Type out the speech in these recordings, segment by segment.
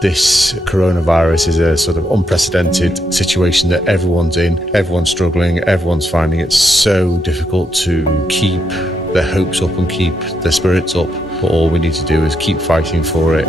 This coronavirus is a sort of unprecedented situation that everyone's in. Everyone's struggling, everyone's finding it so difficult to keep their hopes up and keep their spirits up. But all we need to do is keep fighting for it.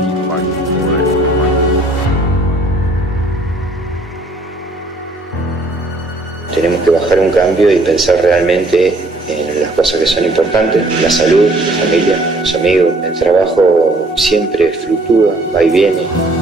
Tenemos que bajar un cambio y pensar realmente en las cosas que son importantes, la salud, la familia, los amigos. El trabajo siempre fluctúa, va y viene.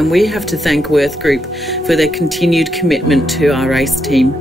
And we have to thank Wurth Group for their continued commitment to our race team.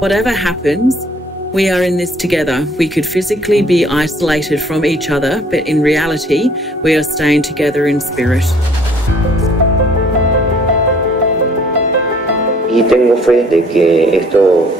Whatever happens, we are in this together. We could physically be isolated from each other, but in reality, we are staying together in spirit. Y tengo fe de que esto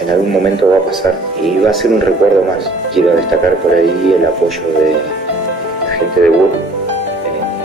en algún momento va a pasar y va a ser un recuerdo más. Quiero destacar por ahí el apoyo de la gente de Wood.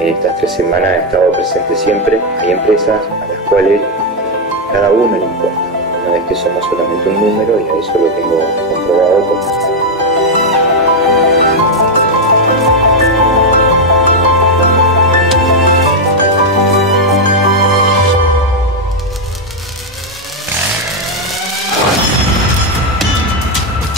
En estas tres semanas he estado presente siempre. Hay empresas a las cuales cada uno le importa. No es que somos solamente un número y a eso lo tengo comprobado. Con...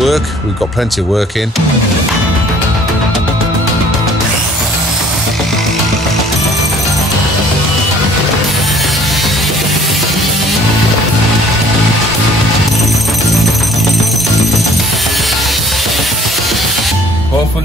Work, we've got plenty of work in.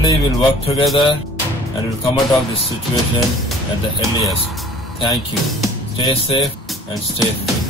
Hopefully, we'll work together and we'll come out of this situation at the earliest. Thank you. Stay safe and stay fit.